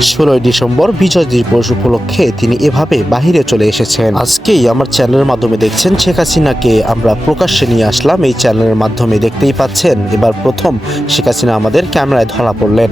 ষোলোই ডিসেম্বর বিজয় দিবস উপলক্ষে তিনি এভাবে বাহিরে চলে এসেছেন। আজকেই আমার চ্যানেলের মাধ্যমে দেখছেন শেখ হাসিনাকে। আমরা প্রকাশ্যে নিয়ে আসলাম এই চ্যানেলের মাধ্যমে। দেখতেই পাচ্ছেন, এবার প্রথম শেখ হাসিনা আমাদের ক্যামেরায় ধরা পড়লেন।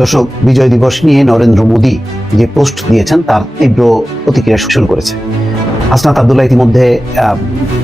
দর্শক, বিজয় দিবস নিয়ে নরেন্দ্র মোদী যে পোস্ট দিয়েছেন, তার তীব্র প্রতিক্রিয়া শুরু করেছে। হাসনাত আবদুল্লাহ ইতিমধ্যে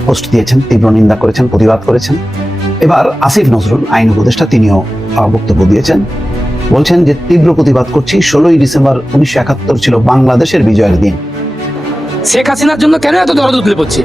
পোস্ট দিয়েছেন, তীব্র নিন্দা করেছেন, প্রতিবাদ করেছেন। এবার আসিফ নজরুল আইন উপদেষ্টা, তিনিও বক্তব্য দিয়েছেন। বলছেন যে, তীব্র প্রতিবাদ করছি। ষোলোই ডিসেম্বর উনিশশো একাত্তর ছিল বাংলাদেশের বিজয়ের দিন। শেখ হাসিনার জন্য কেন এত দরদ উতলে পড়ছে?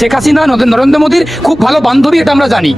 শেখ হাসিনা, নরেন্দ্র মোদীর খুব ভালো বান্ধবী, এটা আমরা জানি।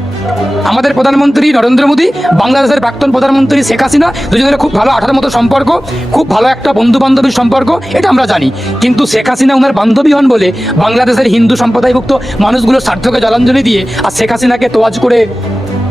আমাদের প্রধানমন্ত্রী নরেন্দ্র মোদী, বাংলাদেশের প্রাক্তন প্রধানমন্ত্রী শেখ হাসিনা, দুজনের খুব ভালো আঠার মতো সম্পর্ক, খুব ভালো একটা বন্ধু বান্ধবীর সম্পর্ক, এটা আমরা জানি। কিন্তু শেখ হাসিনা ওনার বান্ধবী হন বলে বাংলাদেশের হিন্দু সম্প্রদায়ভুক্ত মানুষগুলোর স্বার্থকে জলাঞ্জলি দিয়ে আর শেখ হাসিনাকে তোয়াজ করে,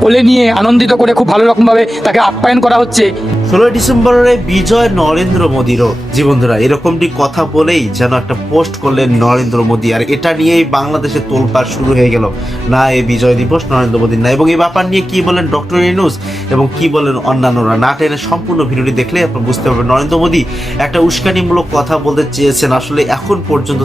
কোলে নিয়ে আনন্দিত করে খুব ভালো রকমভাবে তাকে আপ্যায়ন করা হচ্ছে। ষোলোই ডিসেম্বরে বিজয় নরেন্দ্র মোদীরও। জি বন্ধুরা, এরকমটি কথা বলেই যেন একটা পোস্ট করলেন নরেন্দ্র মোদী। আর এটা নিয়েই বাংলাদেশে তোলপাড় শুরু হয়ে গেল। না এই বিজয় দিবস নরেন্দ্র মোদীর না। এবং এই ব্যাপার নিয়ে কি বলেন ডক্টর ইনুস এবং কি বলেন অন্যান্যরা? না টেনে সম্পূর্ণ ভিডিওটি দেখলে আপনার বুঝতে পারবেন নরেন্দ্র মোদী একটা উস্কানিমূলক কথা বলতে চেয়েছেন। আসলে এখন পর্যন্ত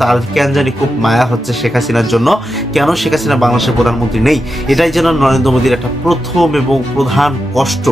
তার কেন জানি খুব মায়া হচ্ছে শেখ হাসিনার জন্য। কেন শেখ হাসিনা বাংলাদেশের প্রধানমন্ত্রী নেই? এটাই যেন নরেন্দ্র মোদীর একটা প্রথম এবং প্রধান কষ্ট।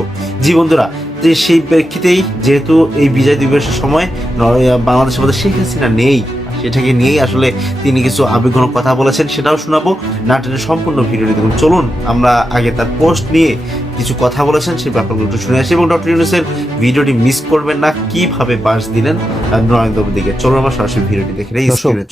জি যে সেই প্রেক্ষিতেই যেহেতু এই বিজয় দিবসের সময় বাংলাদেশের মধ্যে শেখ হাসিনা নেই সেটাকে নিয়েই আসলে তিনি কিছু আবেগঘন কথা বলেছেন সেটাও শোনাবো। নাটনের সম্পূর্ণ ভিডিওটি দেখুন। চলুন আমরা আগে তার পোস্ট নিয়ে কিছু কথা বলেছেন সেই ব্যাপারগুলো একটু শুনে আসি। এবং ডক্টর ইউনুসের ভিডিওটি মিস করবেন না কীভাবে বাস দিলেন নরেন্দ্র মোদীকে চলুন আমরা সরাসরি ভিডিওটি দেখে।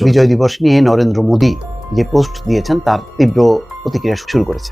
বিজয় দিবস নিয়ে নরেন্দ্র মোদী যে পোস্ট দিয়েছেন তার তীব্র প্রতিক্রিয়া শুরু করেছে।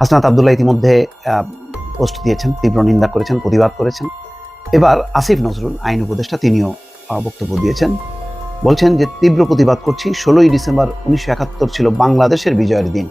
হাসনাত আবদুল্লাহ ইতিমধ্যে পোস্ট দিয়েছেন, তীব্র নিন্দা করেছেন, প্রতিবাদ করেছেন। এবার আসিফ নজরুল আইন উপদেষ্টা, তিনিও বক্তব্য দিয়েছেন। বলছেন যে, তীব্র প্রতিবাদ করছি, ষোলোই ডিসেম্বর উনিশশো একাত্তর ছিল বাংলাদেশের বিজয়ের দিন।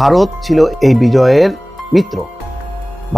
ভারত ছিল এই বিজয়ের মিত্র।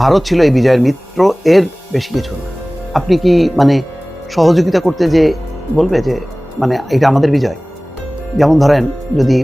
ভারত ছিল এই বিজয়ের মিত্র এর বেশি কিছু না। আপনি কি মানে সহযোগিতা করতে যে, বলবে যে মানে এটা আমাদের বিজয়? যেমন ধরেন, যদি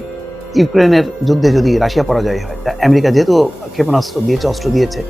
ইউক্রেনের যুদ্ধে যদি রাশিয়া পরাজয় হয়, তা আমেরিকা যেহেতু ক্ষেপণাস্ত্র দিয়েছে, অস্ত্র দিয়েছে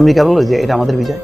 আমেরিকা বলল যে, এটা আমাদের বিজয়।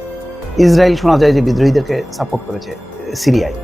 ইসরায়েল শোনা যায় যে, বিদ্রোহীদেরকে সাপোর্ট করেছে সিরিয়ায়।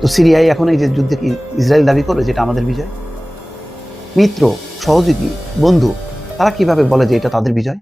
তো সিরিয়ায় এখন এই যে যুদ্ধে কি ইসরায়েল দাবি করে যে, এটা আমাদের বিজয়? মিত্র, সহযোগী, বন্ধু, তারা কীভাবে বলে যে, এটা তাদের বিজয়?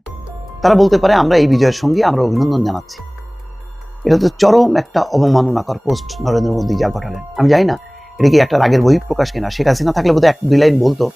তারা বলতে পারে, আমরা এই বিজয়ের সঙ্গে আমরা অভিনন্দন জানাচ্ছি। এটা তো চরম একটা অবমাননাকর পোস্ট নরেন্দ্র মোদী যা ঘটালেন। আমি জানি না, এটা কি একটা রাগের বই প্রকাশ কিনা? শেখ হাসিনা থাকলে বোধহয় এক দুই লাইন বলতো।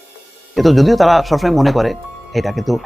কিন্তু যদিও তারা সবসময় মনে করে এটা কিন্তু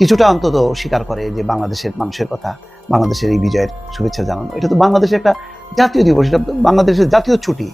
কিছুটা অন্তত স্বীকার করে যে বাংলাদেশের মানুষের কথা, বাংলাদেশের এই বিজয়ের শুভেচ্ছা জানানো। এটা তো বাংলাদেশের একটা জাতীয় দিবস, এটা বাংলাদেশের জাতীয় ছুটি।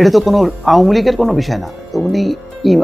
এটা তো কোনো আওয়ামী লীগের কোনো বিষয় না। তো উনি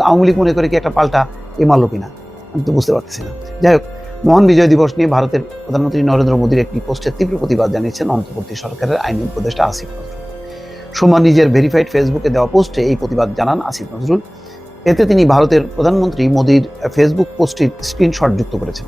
আওয়ামী লীগ মনে করে কি একটা পাল্টা এ মারলো কিনা? আমি তো বুঝতে পারতেছি না। যাই হোক, মহান বিজয় দিবস নিয়ে ভারতের প্রধানমন্ত্রী নরেন্দ্র মোদীর একটি পোস্টের তীব্র প্রতিবাদ জানিয়েছেন অন্তর্বর্তী সরকারের আইন উপদেষ্টা আসিফ নজরুল। সোমবার নিজের ভেরিফাইড ফেসবুকে দেওয়া পোস্টে এই প্রতিবাদ জানান আসিফ নজরুল। এতে তিনি ভারতের প্রধানমন্ত্রী মোদীর ফেসবুক পোস্টটির স্ক্রিনশট যুক্ত করেছেন।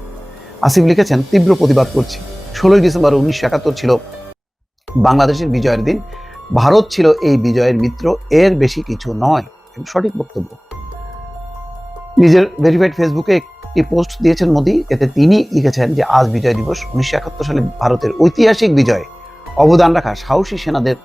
আসিফ লিখেছেন, তীব্র প্রতিবাদ করছি। ষোলোই ডিসেম্বর উনিশশো একাত্তর ছিল বাংলাদেশের বিজয়ের দিন। ভারত ছিল এই বিজয়ের মিত্র, এর বেশি কিছু নয় সঠিক বক্তব্য। নিজের ভেরিফাইড ফেসবুকে একটি পোস্ট দিয়েছেন মোদী, এতে তিনি লিখেছেন যে, আজ বিজয় দিবস, উনিশশো একাত্তর সালে ভারতের ঐতিহাসিক বিজয়ে। অবদান রাখা সাহসী সেনাদের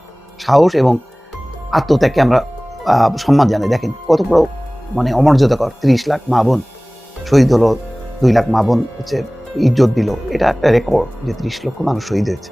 সাহস এবং আত্মত্যাগকে আমরা সম্মান জানাই। দেখেন কত বড় মানে অমর্যাদাকর ত্রিশ লাখ মা বোন শহীদ হলো, দুই লাখ মা বোন হচ্ছে ইজ্জত দিল এটা একটা রেকর্ড যে ত্রিশ লক্ষ মানুষ শহীদ হয়েছে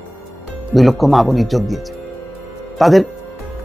দুই লক্ষ মা বোন ইজ্জত দিয়েছে তাদের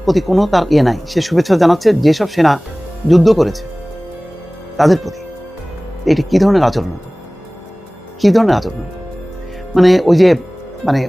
প্রতি কোনো তার ইয়ে নাই সে শুভেচ্ছা জানাচ্ছে যেসব সেনা যুদ্ধ করেছে, তাদের প্রতি এটি কি ধরনের আচরণ? কি ধরনের আচরণ? মানে ওই যে মানে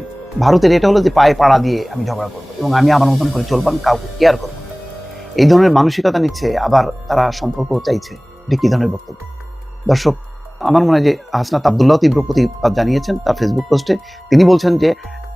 ভারতের এটা হলো যে পায়ে পাড়া দিয়ে আমি ঝগড়া করব এবং আমি আমার মতন করে চলবো আমি কাউকে কেয়ার করব। এই ধরনের মানসিকতা নিচ্ছে, আবার তারা সম্পর্ক চাইছে। এটি কি ধরনের বক্তব্য। দর্শক, আমার মনে হয় যে হাসনাত আবদুল্লাহ তীব্র প্রতিবাদ জানিয়েছেন তার ফেসবুক পোস্টে তিনি বলছেন যে,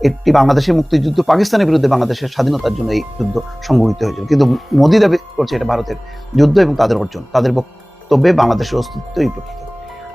একটি বাংলাদেশের মুক্তিযুদ্ধ পাকিস্তানের বিরুদ্ধে বাংলাদেশের স্বাধীনতার জন্য এই যুদ্ধ সংঘটিত হয়েছিল। কিন্তু মোদী দাবি করছে এটা ভারতের যুদ্ধ এবং তাদের অর্জন। তাদের বক্তব্যে বাংলাদেশের অস্তিত্বই প্রকৃত।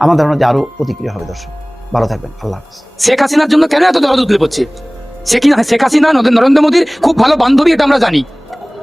আমার ধারণা যে আরও প্রতিক্রিয়া হবে দর্শক। ভালো থাকবেন। আল্লাহ হাফিজ। শেখ হাসিনার জন্য কেন এত দরদ উতলে পড়ছে? শেখ হাসিনা, নরেন্দ্র মোদীর খুব ভালো বান্ধবী এটা আমরা জানি।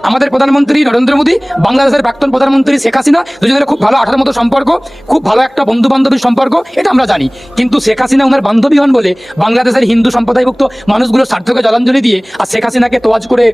আমাদের প্রধানমন্ত্রী নরেন্দ্র মোদী, বাংলাদেশের প্রাক্তন প্রধানমন্ত্রী শেখ হাসিনা, দুজনের খুব ভালো আঠার মতো সম্পর্ক, খুব ভালো একটা বন্ধু বান্ধবীর সম্পর্ক, এটা আমরা জানি। কিন্তু শেখ হাসিনা ওনার বান্ধবী হন বলে বাংলাদেশের হিন্দু সম্প্রদায়ভুক্ত মানুষগুলোর স্বার্থকে জলাঞ্জলি দিয়ে আর শেখ হাসিনাকে তোয়াজ করে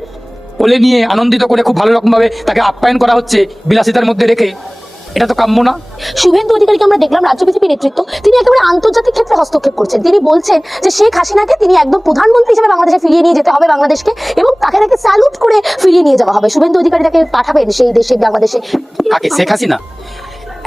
কোলে নিয়ে আনন্দিত করে খুব ভালো রকমভাবে তাকে আপ্যায়ন করা হচ্ছে বিলাসিতার মধ্যে রেখে এটা তো কাম্য না। শুভেন্দু অধিকারীকে আমরা দেখলাম রাজ্য বিজেপি নেতৃত্ব। তিনি একেবারে আন্তর্জাতিক ক্ষেত্রে হস্তক্ষেপ করছেন। তিনি বলছেন যে শেখ হাসিনাকে তিনি একদম প্রধানমন্ত্রী হিসেবে বাংলাদেশে ফিরিয়ে নিয়ে যেতে হবে বাংলাদেশকে এবং তাকে তাকে স্যালুট করে ফিরিয়ে নিয়ে যাওয়া হবে। শুভেন্দু অধিকারী তাকে পাঠাবেন সেই দেশে বাংলাদেশে। কাকে? শেখ হাসিনা?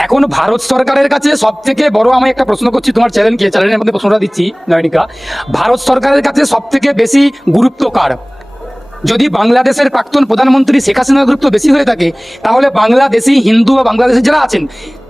এখন ভারত সরকারের কাছে সব থেকে বড় আমি একটা প্রশ্ন করছি তোমার চ্যানেলকে চ্যানেলের মধ্যে প্রশ্নটা দিচ্ছি নয়নিকা। ভারত সরকারের কাছে সব থেকে বেশি গুরুত্ব কার? যদি বাংলাদেশের প্রাক্তন প্রধানমন্ত্রী শেখ হাসিনার গুরুত্ব বেশি হয়ে থাকে, তাহলে বাংলাদেশি, হিন্দু বা বাংলাদেশে যারা আছেন,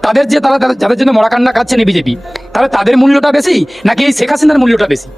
তাদের যে তারা যাদের জন্য মরাকান্না কাটছেন এই বিজেপি, তাহলে তাদের মূল্যটা বেশি নাকি এই শেখ হাসিনার মূল্যটা বেশি?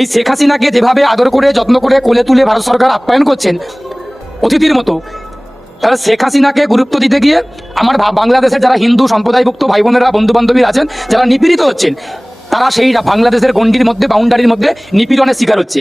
এই শেখ হাসিনাকে যেভাবে আদর করে, যত্ন করে কোলে তুলে ভারত সরকার আপ্যায়ন করছেন অতিথির মতো, তাহলে শেখ হাসিনাকে গুরুত্ব দিতে গিয়ে আমার বাংলাদেশের যারা হিন্দু সম্প্রদায়ভুক্ত ভাই বোনেরা বন্ধু বান্ধবী আছেন, যারা নিপীড়িত হচ্ছেন, তারা সেই বাংলাদেশের গণ্ডির মধ্যে বাউন্ডারির মধ্যে নিপীড়নের শিকার হচ্ছে।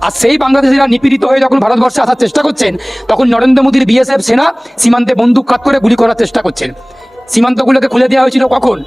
আর সেই বাংলাদেশিরা নিপীড়িত হয়ে যখন ভারতবর্ষে আসার চেষ্টা করছেন, তখন নরেন্দ্র মোদীর বিএসএফ সেনা সীমান্তে বন্দুক কাত করে গুলি করার চেষ্টা করছেন। সীমান্তগুলোকে খুলে দেওয়া হয়েছিল কখন?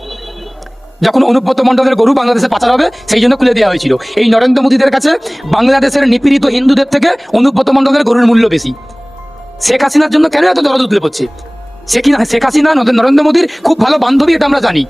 যখন অনুব্রত মণ্ডলের গরু বাংলাদেশে পাচার হবে, সেই জন্য খুলে দেওয়া হয়েছিল। এই নরেন্দ্র মোদীদের কাছে বাংলাদেশের নিপীড়িত হিন্দুদের থেকে অনুব্রত মণ্ডলের গরুর মূল্য বেশি। শেখ হাসিনার জন্য কেন এত দরদ উতলে পড়ছে? শেখ শেখ হাসিনা নরেন্দ্র- নরেন্দ্র মোদীর খুব ভালো বান্ধবী, এটা আমরা জানি।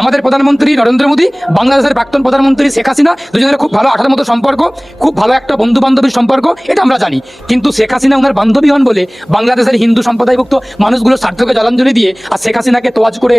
আমাদের প্রধানমন্ত্রী নরেন্দ্র মোদী, বাংলাদেশের প্রাক্তন প্রধানমন্ত্রী শেখ হাসিনা, দুজনের খুব ভালো আঠার মতো সম্পর্ক, খুব ভালো একটা বন্ধু বান্ধবীর সম্পর্ক, এটা আমরা জানি। কিন্তু শেখ হাসিনা ওনার বান্ধবী হন বলে বাংলাদেশের হিন্দু সম্প্রদায়ভুক্ত মানুষগুলোর স্বার্থকে জলাঞ্জলি দিয়ে আর শেখ হাসিনাকে তোয়াজ করে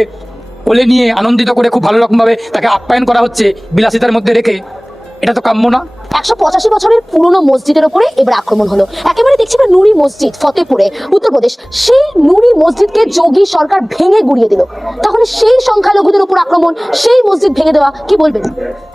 কোলে নিয়ে আনন্দিত করে খুব ভালো রকমভাবে তাকে আপ্যায়ন করা হচ্ছে, বিলাসিতার মধ্যে রেখে এটা তো কাম্য না। একশো পঁচাশি বছরের পুরনো মসজিদের উপরে এবার আক্রমণ হলো। একেবারে দেখছি আমরা নুরি মসজিদ ফতেপুরে। উত্তরপ্রদেশ সেই নুরি মসজিদকে যোগী সরকার ভেঙে গুড়িয়ে দিল। তাহলে সেই সংখ্যালঘুদের উপর আক্রমণ সেই মসজিদ ভেঙে দেওয়া কি বলবেন?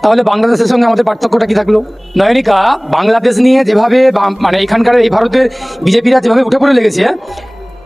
তাহলে বাংলাদেশের সঙ্গে আমাদের পার্থক্যটা কি থাকল? নয়নিকা বাংলাদেশ নিয়ে যেভাবে মানে এখানকার এই ভারতের বিজেপিরা যেভাবে উঠে পড়ে লেগেছে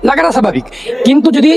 লাগাটা স্বাভাবিক। কিন্তু যদি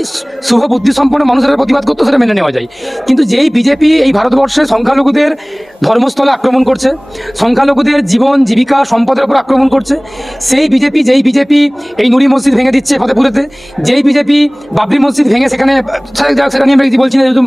শুভ বুদ্ধি সম্পন্ন মানুষের প্রতিবাদ করতো, সেটা মেনে নেওয়া যায়। কিন্তু যেই বিজেপি এই ভারতবর্ষে সংখ্যালঘুদের ধর্মস্থলে আক্রমণ করছে, সংখ্যালঘুদের জীবন, জীবিকা, সম্পদের উপর আক্রমণ করছে, সেই বিজেপি, যেই বিজেপি এই নুরি মসজিদ ভেঙে দিচ্ছে ফতেপুরেতে, যেই বিজেপি বাবরি মসজিদ ভেঙে সেখানে সেটা নিয়ে আমরা বলছি না, যেহেতু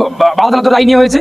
আদালত রায় নিয়ে হয়েছে।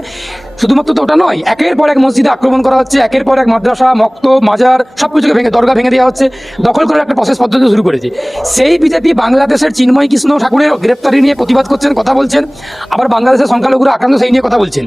শুধুমাত্র তো ওটা নয়, একের পর এক মসজিদে আক্রমণ করা হচ্ছে, একের পর এক মাদ্রাসা, মক্ত, মাজার সব কিছুকে ভেঙে, দরগা ভেঙে দেওয়া হচ্ছে, দখল করার একটা প্রসেস পদ্ধতি শুরু করেছে। সেই বিজেপি বাংলাদেশের চিন্ময় কৃষ্ণ ঠাকুরের গ্রেপ্তারি নিয়ে প্রতিবাদ করছেন, কথা বলছেন, আবার বাংলাদেশের সংখ্যালঘুরা আক্রান্ত সেই নিয়ে কথা বলছেন।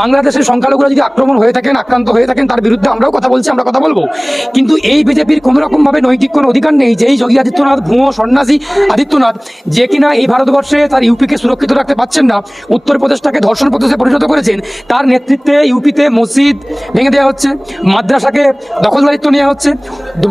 বাংলাদেশের সংখ্যালঘুরা যদি আক্রমণ হয়ে থাকেন, আক্রান্ত হয়ে থাকেন, তার বিরুদ্ধে আমরাও কথা বলছি, আমরা কথা বলব। কিন্তু এই বিজেপির কোনো রকম ভাবে নৈতিক কোনো অধিকার নেই যেই যোগী আদিত্যনাথ, ভুয়ো সন্ন্যাসী আদিত্যনাথ, যে কিনা এই ভারতবর্ষে তার ইউপিকে সুরক্ষিত রাখতে পারছেন না উত্তরপ্রদেশটাকে ধর্ষণ প্রদেশে পরিণত করেছেন, তার নেতৃত্বে ইউপিতে মসজিদ ভেঙে দেওয়া হচ্ছে, মাদ্রাসাকে দখলদারিত্ব নেওয়া হচ্ছে,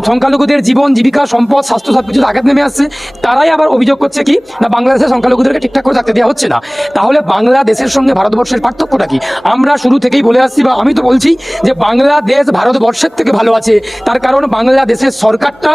সংখ্যালঘুদের জীবন, জীবিকা, সম্পদ, স্বাস্থ্য সব কিছুতে আঘাত নেমে আসছে, তারাই আবার অভিযোগ করছে কি? না, বাংলাদেশের সংখ্যালঘুদেরকে ঠিকঠাক করে থাকতে দেওয়া হচ্ছে না। তাহলে বাংলাদেশের সঙ্গে ভারতবর্ষের পার্থক্যটা কি? আমরা শুরু থেকেই বলে আসছি বা আমি তো বলছি যে বাংলাদেশ ভারতবর্ষের থেকে ভালো আছে। তার কারণ বাংলাদেশের সরকারটা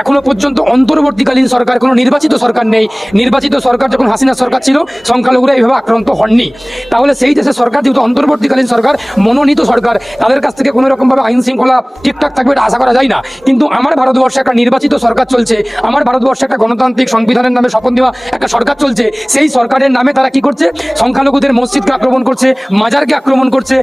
এখনও পর্যন্ত অন্তর্বর্তীকালীন সরকার, কোনো নির্বাচিত সরকার নেই। নির্বাচিত সরকার যখন হাসিনা সরকার ছিল, সংখ্যালঘুরা এইভাবে আক্রান্ত হননি। তাহলে সেই দেশের সরকার যেহেতু অন্তর্বর্তীকালীন সরকার, মনোনীত সরকার, তাদের কাছ থেকে কোনো রকমভাবে আইন শৃঙ্খলা ঠিকঠাক থাকবে এটা আশা করা যায় না। কিন্তু আমার ভারতবর্ষে একটা নির্বাচিত সরকার চলছে, আমার ভারতবর্ষে একটা গণতান্ত্রিক সংবিধানের নামে শপথ নেওয়া একটা সরকার চলছে, সেই সরকারের নামে তারা কি করছে? সংখ্যালঘুদের মসজিদকে আক্রমণ করছে, মাজারকে আক্রমণ করছে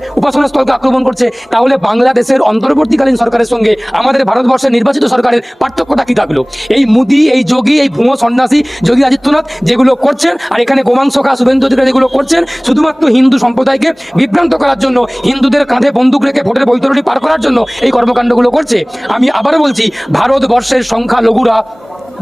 উপাসনা স্থলকে আক্রমণ করছে। তাহলে বাংলাদেশের অন্তর্বর্তীকালীন সরকারের সঙ্গে আমাদের ভারতবর্ষের নির্বাচিত সরকারের পার্থক্যটা কি থাকল? এই মুদি, এই যোগী, এই ভুয়ো সন্ন্যাসী যোগী আদিত্যনাথ যেগুলো করছেন, আর এখানে গোমাংস খা শুভেন্দু অধিকারী যেগুলো করছেন, শুধুমাত্র হিন্দু সম্প্রদায়কে বিভ্রান্ত করার জন্য, হিন্দুদের কাঁধে বন্দুক রেখে ভোটের বৈতরণী পার করার জন্য এই কর্মকাণ্ডগুলো করছে। আমি আবারও বলছি, ভারতবর্ষের সংখ্যালঘুরা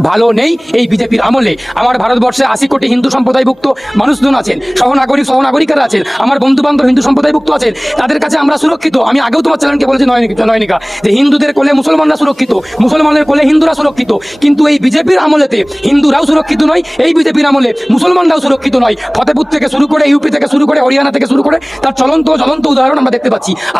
ভালো নেই এই বিজেপির আমলে। আমার ভারতবর্ষে আশি কোটি হিন্দু সম্প্রদায়ভুক্ত মানুষজন আছেন, সহনাগরিক সহনাগরিকারা আছেন, আমার বন্ধু বান্ধব হিন্দু সম্প্রদায়ভুক্ত আছেন, তাদের কাছে আমরা সুরক্ষিত। আমি আগেও তোমার চ্যানেলকে বলেছি নয়নিকা, যে হিন্দুদের কোলে মুসলমানরা সুরক্ষিত, মুসলমানের কোলে হিন্দুরা সুরক্ষিত। কিন্তু এই বিজেপির আমলেতে হিন্দুরাও সুরক্ষিত নয়, এই বিজেপির আমলে মুসলমানরাও সুরক্ষিত নয়। ফতেপুর থেকে শুরু করে, ইউপি থেকে শুরু করে, হরিয়ানা থেকে শুরু করে, তার চলন্ত জ্বলন্ত উদাহরণ আমরা দেখতে পাচ্ছি।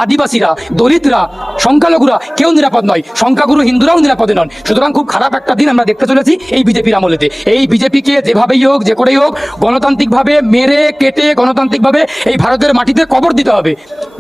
আদিবাসীরা দলিতরা সংখ্যালঘুরা কেউ নিরাপদ নয়, সংখ্যাগুরু হিন্দুরাও নিরাপদে নন। সুতরাং খুব খারাপ একটা দিন আমরা দেখতে দেখতে চলেছি এই বিজেপির আমলেতে। এই বিজেপিকে যেভাবেই হোক, যে করেই হোক, গণতান্ত্রিকভাবে মেরে, কেটে, গণতান্ত্রিকভাবে এই ভারতের মাটিতে কবর দিতে হবে।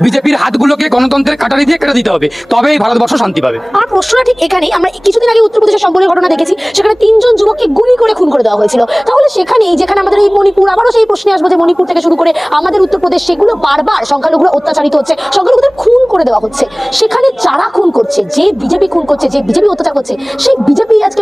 বিজেপির হাতগুলোকে গণতন্ত্রের কাটারি দিয়ে কেটে দিতে হবে। তবে এই ভারতবর্ষ শান্তি পাবে। আমার প্রশ্নটা ঠিক এখানেই, আমরা কিছুদিন আগে উত্তরপ্রদেশের সম্পর্কের ঘটনা দেখেছি, সেখানে তিনজন যুবককে গুলি করে খুন করে দেওয়া হয়েছিল। তাহলে সেখানেই, যেখানে আমাদের এই মণিপুর, আবারও সেই প্রশ্নে আসব যে মণিপুর থেকে শুরু করে আমাদের উত্তরপ্রদেশ, সেগুলো বারবার সংখ্যালঘুরা অত্যাচারিত হচ্ছে, সংখ্যালঘুদের খুন করে দেওয়া হচ্ছে। সেখানে যারা খুন করছে, যে বিজেপি খুন করছে, যে বিজেপি অত্যাচার করছে, সেই বিজেপি আজকে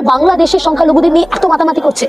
বাংলাদেশের সংখ্যালঘুদের নিয়ে এত মাতামাতি করছে।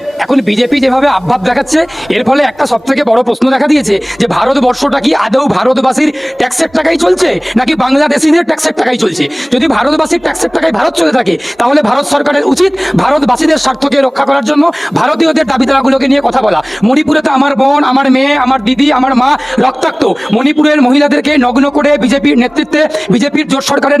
এখন বিজেপি যেভাবে আভাব দেখাচ্ছে, এর ফলে একটা সব থেকে বড় প্রশ্ন দেখা দিয়েছে যে ভারতবর্ষটা কি আদৌ ভারতবাসীর ট্যাক্সের টাকাই চলছে, নাকি বাংলাদেশিদের ট্যাক্সের টাকাই চলছে? যদি ভারতবাসীর ট্যাক্সের টাকায় ভারত চলে থাকে, তাহলে ভারত সরকারের উচিত ভারতবাসীদের স্বার্থকে রক্ষা করার জন্য ভারতীয়দের দাবি দাওয়াগুলোকে নিয়ে কথা বলা। মণিপুরে তো আমার বোন, আমার মেয়ে, আমার দিদি, আমার মা রক্তাক্ত। মণিপুরের মহিলাদেরকে নগ্ন করে বিজেপির নেতৃত্বে, বিজেপির জোট সরকারের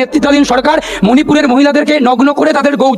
নেতৃত্বাধীন সরকার, মণিপুরের মহিলাদেরকে নগ্ন করে তাদের গৌ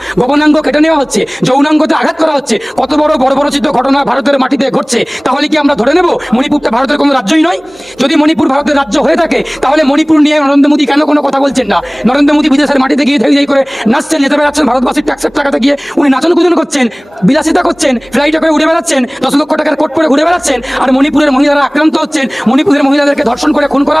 গগনাঙ্গ কেটে নেওয়া হচ্ছে, যৌনাঙ্গতে আঘাত করা হচ্ছে। কত বড় বড় চিত্র ঘটনা ভারতের মাটিতে ঘটছে, তাহলে কি আমরা ধরে নেব মণিপুরটা ভারতের কোনো রাজ্যই নয়? যদি মণিপুর ভারতের রাজ্য হয়ে থাকে, তাহলে মণিপুর নিয়ে নরেন্দ্র মোদী কেন কোনো কথা বলছেন না? নরেন্দ্র মোদী বিদেশের মাটিতে গিয়ে ধেই করে নাচছেন যেতে বেড়াচ্ছেন, ভারতবাসীর ট্যাক্সের টাকাতে গিয়ে উনি নাচন কুদন করছেন, বিলাসিতা করছেন ফ্লাইটে করে উড়ে বেড়াচ্ছেন, দশ লক্ষ টাকার কোট করে ঘুরে বেড়াচ্ছেন, আর মণিপুরের মহিলারা আক্রান্ত হচ্ছেন, মণিপুরের মহিলাদেরকে ধর্ষণ করে খুন করা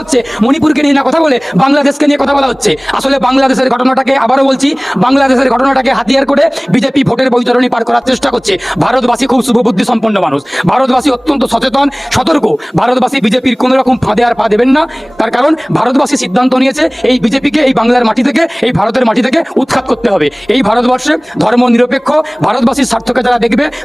হচ্ছে, মণিপুরকে নিয়ে না কথা বলে বাংলাদেশকে নিয়ে কথা বলা হচ্ছে। আসলে বাংলাদেশের ঘটনাটাকে আবারও বলছি, বাংলাদেশের ঘটনাটাকে হাতিয়ার করে বিজেপি ভোটের বৈতরণী পার করার চেষ্টা করছে। ভারতবাসী খুব শুভবুদ্ধি সম্পন্ন মানুষ। ভারতবাসী অত্যন্ত সচেতন, সতর্ক। ভারতবাসী বিজেপির কোনো রকম ফাঁদে আর পা দেবেন না। তার কারণ ভারতবাসী সিদ্ধান্ত নিয়েছে, এই বিজেপিকে, এই বাংলার মাটি থেকে, এই ভারতের মাটি থেকে উৎখাত করতে হবে। এই ভারতবর্ষে ধর্ম নিরপেক্ষ, ভারতবাসীর স্বার্থকে যারা দেখবে,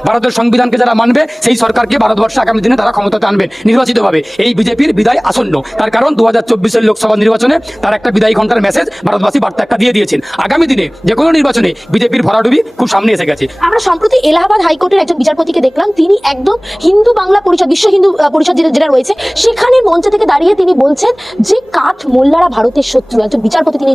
ভারতের সংবিধানকে যারা মানবে, সেই সরকারকে ভারতবর্ষে আগামী দিনে তারা ক্ষমতাতে আনবেন নির্বাচিতভাবে। এই বিজেপির বিদায় আসন্ন। তার কারণ দু হাজার চব্বিশের লোকসভা নির্বাচনে তার একটা বিদায়ী ঘণ্টার মেসেজ ভারতবাসী বার্তা একটা দিয়ে দিয়েছেন। আগামী দিনে যে কোনো নির্বাচনে বিজেপির ভরাডুবি খুব সামনে এসে গেছে। আমরা সম্প্রতি এলাহাবাদ হাইকোর্টের একজন বিচারপতিকে দেখলাম, তিনি একদম হিন্দু বাংলা পরিষদ, বিশ্ব হিন্দু পরিষদ যেটা রয়েছে, সেখানে মঞ্চে থেকে দাঁড়িয়ে তিনি বলছেন যে কাঠ মোল্লারা ভারতের শত্রু। একজন বিচারপতি তিনি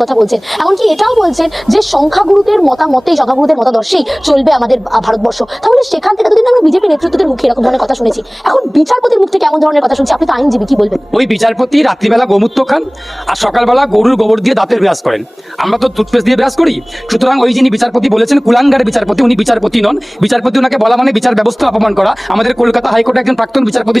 কথা বলছেন। এমনকি এটাও বলছেন যে সংখ্যাগুরুদের মতামতেই সংখ্যাগুরুদের মতাদর্শেই চলবে আমাদের ভারতবর্ষ। তাহলে সেখান থেকে এতদিন আমরা বিজেপি নেতৃত্বদের মুখে এরকম ধরনের কথা শুনেছি। এখন বিচারপতির মুখ থেকে এমন ধরনের কথা শুনছি। আপনি তো আইনজীবী, কি বলবেন? ওই বিচারপতি রাত্রিবেলা গোমূত্র খান আর সকালবেলা গরুর গোবর দিয়ে দাঁতের ব্রাশ করেন। আমরা তো টুথপেস্ট দিয়ে ব্রাশ করি। সুতরাং ওই যিনি বিচারপতি বলেছেন কুলাঙ্গার বিচারপতি, উনি বিচারপতি নন। বিচারপতি ওনাকে বলা মানে বিচার ব্যবস্থা অপমান করা। আমাদের কলকাতা হাইকোর্টে একজন প্রাক্তন বিচারপতি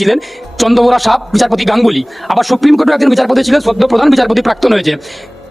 ছিলেন, চন্দ্রবোরা সাপ, বিচারপতি গাঙ্গুলি। আবার সুপ্রিম কোর্টে একজন বিচারপতি ছিলেন, সদ্য প্রধান বিচারপতি প্রাক্তন হয়েছে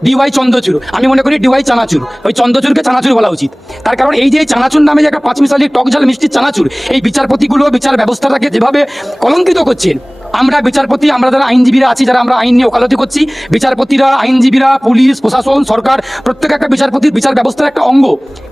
ডিওয়াই চন্দ্রচুর আমি মনে করি ডিওয়াই চানাচুর ওই চন্দ্রচুরকে চানাচুর বলা উচিত। তার কারণ এই যে চানাচুর নামে যে একটা পাঁচ মিশালি টক ঝাল মিষ্টির চানাচুর এই বিচারপতিগুলো বিচার ব্যবস্থাটাকে যেভাবে কলঙ্কিত করছেন আমরা বিচারপতি, আমরা যারা আইনজীবীরা আছি, যারা আমরা আইন নিয়ে ওকালতি করছি, বিচারপতিরা, আইনজীবীরা, পুলিশ, প্রশাসন, সরকার, প্রত্যেক একটা বিচারপতির বিচার ব্যবস্থার একটা অঙ্গ,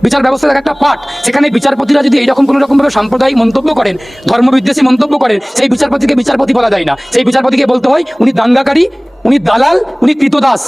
বিচার ব্যবস্থার একটা পার্ট সেখানে বিচারপতিরা যদি এইরকম কোনো রকমভাবে সাম্প্রদায়িক মন্তব্য করেন, ধর্মবিদ্বেষী মন্তব্য করেন, সেই বিচারপতিকে বিচারপতি বলা যায় না। সেই বিচারপতিকে বলতে হয়, উনি দাঙ্গাকারী, উনি দালাল, উনি কৃতদাস।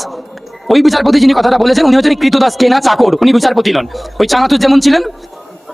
ওই বিচারপতি যিনি কথাটা বলেছেন, উনি হচ্ছেন কৃতদাস, কেনা চাকর, উনি বিচারপতি নন। ওই চানাচুর যেমন ছিলেন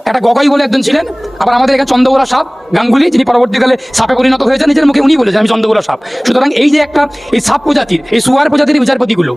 একটা গগাই বলে একজন ছিলেন, আবার আমাদের এখানে চন্দ্রগোলা সাপ, গাঙ্গুলি, যিনি পরবর্তীকালে সাপে পরিণত হয়েছেন, নিজের মুখে উনি বলেছেন, আমি চন্দ্রগোলা সাপ। সুতরাং এই যে একটা, এই সাপ প্রজাতির, এই সুয়ার প্রজাতির বিচারপতিগুলো,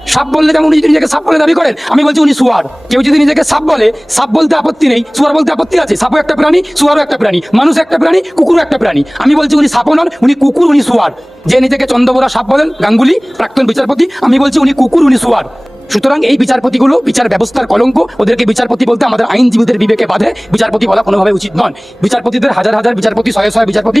সাপ বললে যেমন উনি যদি নিজেকে সাপ বলে দাবি করেন, আমি বলছি উনি সুয়ার। কেউ যদি নিজেকে সাপ বলে, সাপ বলতে আপত্তি নেই, সুয়ার বলতে আপত্তি আছে, সাপও একটা প্রাণী, সুয়ারও একটা প্রাণী, মানুষ একটা প্রাণী, কুকুরও একটা প্রাণী। আমি বলছি উনি সাপও নন, উনি কুকুর, উনি সুয়ার। যে নিজেকে চন্দ্রবোরা সাপ বলেন, গাঙ্গুলি, প্রাক্তন বিচারপতি, আমি বলছি উনি কুকুর, উনি সুয়ার। সুতরাং এই বিচারপতিগুলো বিচার ব্যবস্থার কলঙ্ক। ওদেরকে বিচারপতি বলতে আমাদের আইনজীবীদের বিবেকে বাধে। বিচারপতি বলা কোনোভাবে উচিত নয়। বিচারপতিদের হাজার হাজার বিচারপতি, শয়ে শয়ে বিচারপতি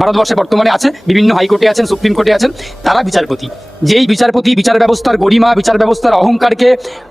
ভারতবর্ষে বর্তমানে আছে। বিভিন্ন হাইকোর্টে আছেন, সুপ্রিম কোর্টে আছেন, তারা বিচারপতি। যেই বিচারপতি বিচার ব্যবস্থার গরিমা, বিচার ব্যবস্থার অহংকারকে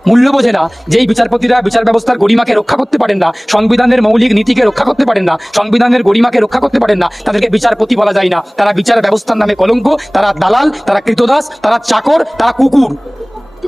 মূল্য বোঝে না, যেই বিচারপতিরা বিচার ব্যবস্থার গরিমাকে রক্ষা করতে পারেন না, সংবিধানের মৌলিক নীতিকে রক্ষা করতে পারেন না, সংবিধানের গরিমাকে রক্ষা করতে পারেন না, তাদেরকে বিচারপতি বলা যায় না। তারা বিচার ব্যবস্থার নামে কলঙ্ক, তারা দালাল, তারা কৃতদাস, তারা চাকর, তারা কুকুর।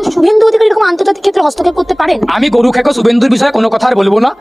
শুভেন্দু অধিকারী এরকম আন্তর্জাতিক ক্ষেত্রে হস্তক্ষেপ করতে পারেন? আমি গরু খেকো শুভেন্দুর বিষয়ে কোনো কথা আর বলব না।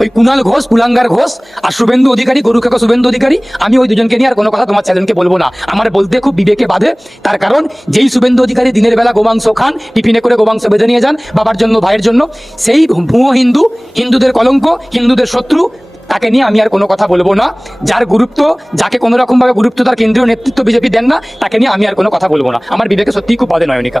ওই কুণাল ঘোষ কুলাঙ্গার ঘোষ আর শুভেন্দু অধিকারী, গরু খেকো শুভেন্দু অধিকারী, আমি ওই দুজনকে নিয়ে আর কোনো কথা তোমার চ্যানেলকে বলব না। আমার বলতে খুব বিবেকে বাধে। তার কারণ, যেই শুভেন্দু অধিকারী দিনের বেলা গোমাংস খান, টিফিনে করে গোমাংস বেঁধে নিয়ে যান বাবার জন্য, ভাইয়ের জন্য, সেই ভুয়ো হিন্দু, হিন্দুদের কলঙ্ক, হিন্দুদের শত্রু তাকে নিয়ে আমি আর কোনো কথা বলব না। যার গুরুত্ব, যাকে কোনো রকম ভাবে গুরুত্ব তার কেন্দ্রীয় নেতৃত্ব বিজেপি দেন না, তাকে নিয়ে আমি আর কোনো কথা বলব না। আমার বিবেকে সত্যিই খুব বাদে নয়নিকা।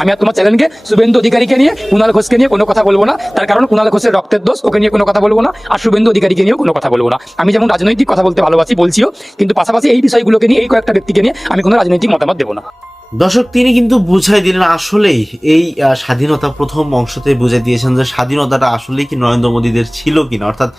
আমি আর তোমার চ্যানেলকে, শুভেন্দু অধিকারীকে নিয়ে কুণাল ঘোষকে নিয়ে কোনো কথা বলব না। তার কারণ কুণাল ঘোষের রক্তের দোষ, ওকে নিয়ে কোনো কথা বলব না। আর শুভেন্দু অধিকারীকে নিয়েও কোনো কথা বলব না। আমি যেমন রাজনৈতিক কথা বলতে ভালোবাসি, বলছিও, কিন্তু পাশাপাশি এই বিষয়গুলোকে নিয়ে, এই কয়েকটা ব্যক্তিকে নিয়ে আমি কোনো রাজনৈতিক মতামত দেবো না। দর্শক, তিনি কিন্তু বুঝাই দিলেন আসলেই এই স্বাধীনতা প্রথম অংশতে বুঝাই দিয়েছেন যে স্বাধীনতাটা আসলেই কি নরেন্দ্র মোদীদের ছিল কিনা, অর্থাৎ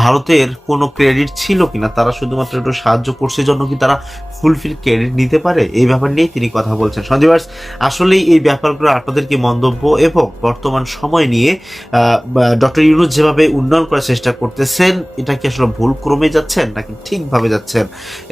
ভারতের কোনো ক্রেডিট ছিল কিনা, তারা শুধুমাত্র একটু সাহায্য করছে জন্য কি তারা ফুলফিল ক্রেডিট নিতে পারে? এই ব্যাপার নিয়ে তিনি কথা বলছেন। সন্দীপার্স আসলেই এই ব্যাপারগুলো আপনাদের কি মন্তব্য? এবং বর্তমান সময় নিয়ে ডক্টর ইউনুস যেভাবে উন্নয়ন করার চেষ্টা করতেছেন, এটা কি আসলে ভুল ক্রমে যাচ্ছেন নাকি ঠিকভাবে যাচ্ছেন?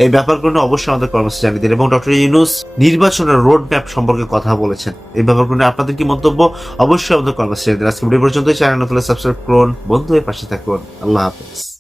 এই ব্যাপারগুলো অবশ্যই আমাদের কর্মসূচি জানিয়ে দিন। এবং ডক্টর ইউনুস নির্বাচনের রোড ম্যাপ সম্পর্কে কথা বলেছেন। এই ব্যাপারগুলো আপনাদের কি মন্তব্য? অবশ্যই আমাদের কর্মচারীদের আজকে ভিডিও পর্যন্ত চ্যানেল সাবস্ক্রাইব করুন। বন্ধু হয়ে পাশে থাকুন। আল্লাহ হাফেজ।